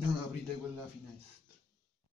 Non aprite quella finestra.